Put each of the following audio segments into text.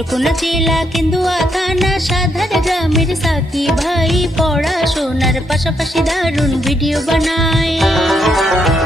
নেত্রকোনা জেলা কেন্দুয়া থানা সাধার গ্রামের সাকি ভাই পড়াশোনার পাশাপাশি দারুণ ভিডিও বানায়।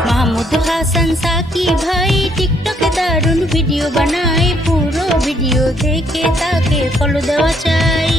মাহমুদ হাসান সাকি ভাই টিকটকে দারুণ ভিডিও বানায়, পুরো ভিডিও দেখে তাকে ফলো দেওয়া চাই।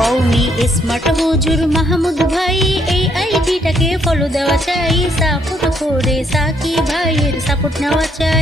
কৌমি স্মার্ট হুজুর মাহমুদ ভাই এই আইডিটাকে ফলো দেওয়া চাই সাপোর্ট করে সাকি ভাইয়ের সাপোর্ট নেওয়া চাই।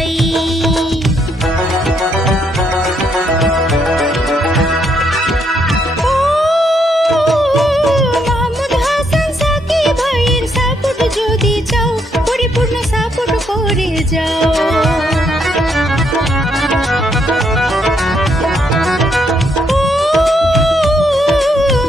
যাও।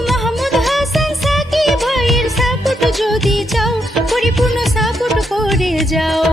মাহমুদ হাসান সাকি ভাইয়ের সাপোর্ট যদি চাও, পরিপূর্ণ সাপোর্ট করে যাও।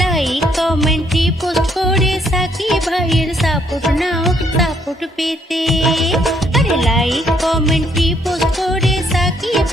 লাইক কমেন্টে পোস্ট করে সাকি ভাইয়ের সাপোর্ট নাও সাপোর্ট পেতে। আরে লাইক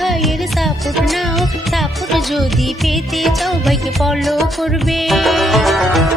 ভাইয়ের সাপোর্ট নাও, সাপোর্ট যদি পেতে চাও ভাইকে ফলো করবে।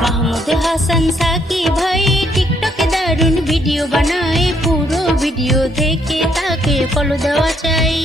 মাহমুদ হাসান সাকি ভাই টিকটকে দারুণ ভিডিও বানায়, পুরো ভিডিও দেখে তাকে ফলো দেওয়া চাই।